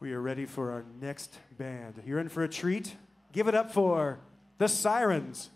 We are ready for our next band. You're in for a treat. Give it up for the Sirens.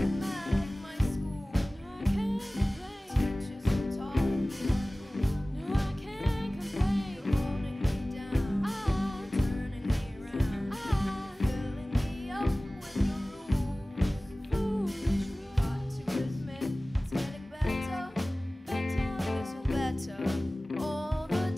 Thank you.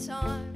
time.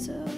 So.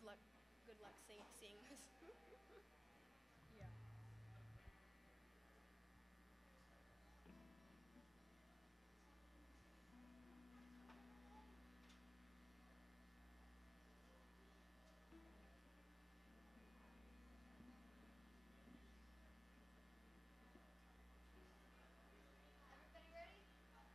good luck, good luck seeing, seeing this.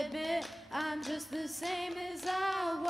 admit I'm just the same as I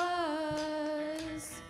was.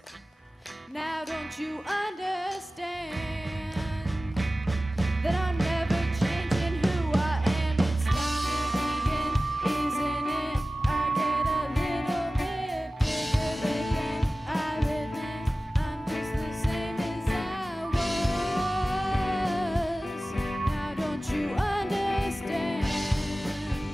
Now don't you understand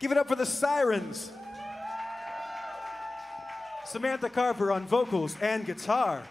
Give it up for the Sirens. Samantha Carver on vocals and guitar.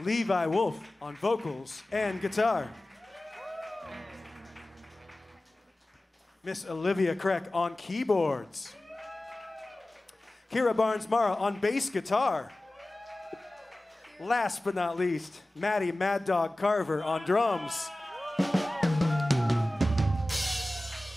Levi Wolf on vocals and guitar. Miss Olivia Crack on keyboards. Kira Barnes Mara on bass guitar. Last but not least, Maddie Mad Dog Carver on drums.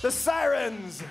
The Sirens!